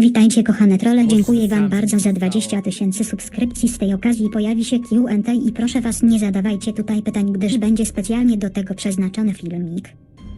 Witajcie kochane trole, dziękuję wam bardzo za zostało. 20 tysięcy subskrypcji. Z tej okazji pojawi się Q&A i proszę was nie zadawajcie tutaj pytań, gdyż będzie specjalnie do tego przeznaczony filmik.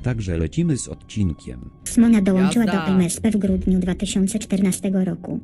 Także lecimy z odcinkiem. Smona dołączyła Jazda. do MSP w grudniu 2014 roku.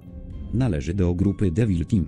Należy do grupy Devil Team.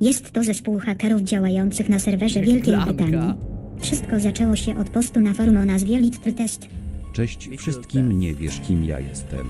Jest to zespół hakerów działających na serwerze Wielkiej. Brytanii. Wszystko zaczęło się od postu na forum o nazwie Little Test. Cześć wszystkim, nie wiesz kim ja jestem.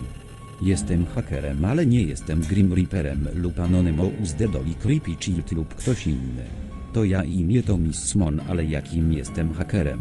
Jestem hakerem, ale nie jestem Grim Reaperem lub Anonymous Dedoli Creepy Child lub ktoś inny. To ja i imię to Miss Smon, ale jakim jestem hakerem?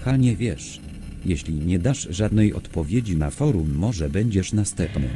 Ha nie wiesz. Jeśli nie dasz żadnej odpowiedzi na forum, może będziesz następny.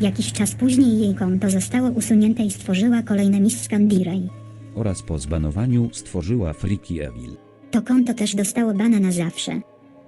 Jakiś czas później jej konto zostało usunięte i stworzyła kolejne Miss Scandiray. Oraz po zbanowaniu stworzyła Freaky Evil. To konto też dostało bana na zawsze.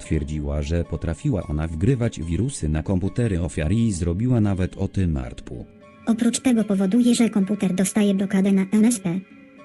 Twierdziła, że potrafiła ona wgrywać wirusy na komputery ofiar i zrobiła nawet o tym martwu. Oprócz tego powoduje, że komputer dostaje blokadę na MSP.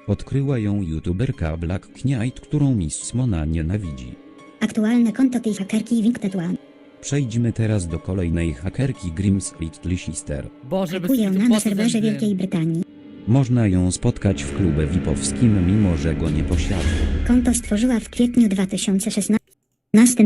Odkryła ją youtuberka Black Knight, którą Miss Smona nienawidzi. Aktualne konto tej hakerki Winkted One. Przejdźmy teraz do kolejnej hakerki Grimm's Little Sister. Boże, bez Kupuje ona na serwerze? Wielkiej Brytanii. Można ją spotkać w klubie VIP-owskim, mimo że go nie posiada. Konto stworzyła w kwietniu 2016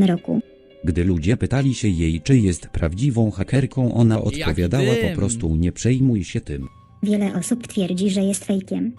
roku. Gdy ludzie pytali się jej, czy jest prawdziwą hakerką, ona odpowiadała po dym. prostu nie przejmuj się tym. Wiele osób twierdzi, że jest fejkiem.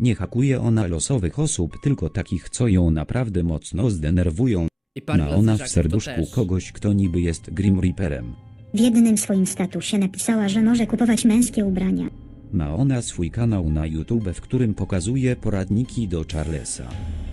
Nie hakuje ona losowych osób, tylko takich, co ją naprawdę mocno zdenerwują. I Ma ona w żaków to serduszku też. kogoś, kto niby jest Grim Reaperem. W jednym swoim statusie napisała, że może kupować męskie ubrania. Ma ona swój kanał na YouTube, w którym pokazuje poradniki do Charlesa.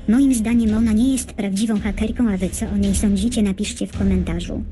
Moim zdaniem ona nie jest prawdziwą hakerką, a wy co o niej sądzicie napiszcie w komentarzu.